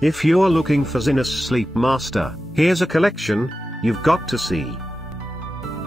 If you're looking for Zinus Sleep Master, here's a collection you've got to see.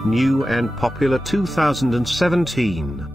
New and popular 2017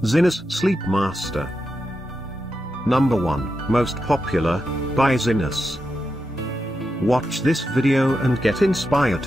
Zinus Sleep Master. Number 1 Most popular by Zinus. Watch this video and get inspired.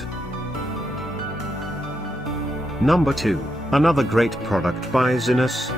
Number 2 Another great product by Zinus.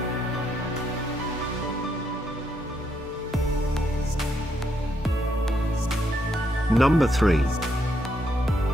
Number 3.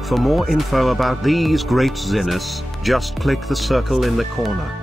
For more info about these great Zinus, just click the circle in the corner.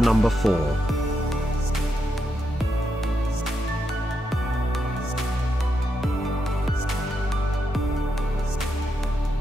Number 4.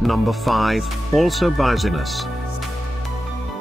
Number 5, also by Zinus.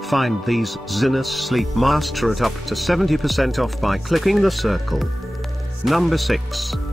Find these Zinus Sleep Master at up to 70% off by clicking the circle. Number 6.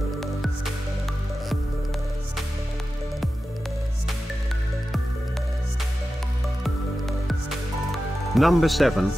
Number 7.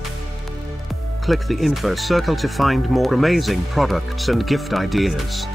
Click the info circle to find more amazing products and gift ideas.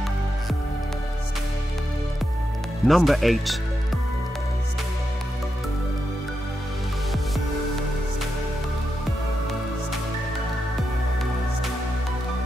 Number 8.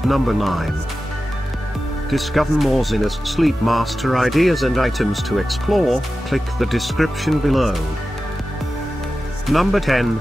Number 9. Discover more Zinus Sleep Master ideas and items to explore, click the description below. Number 10.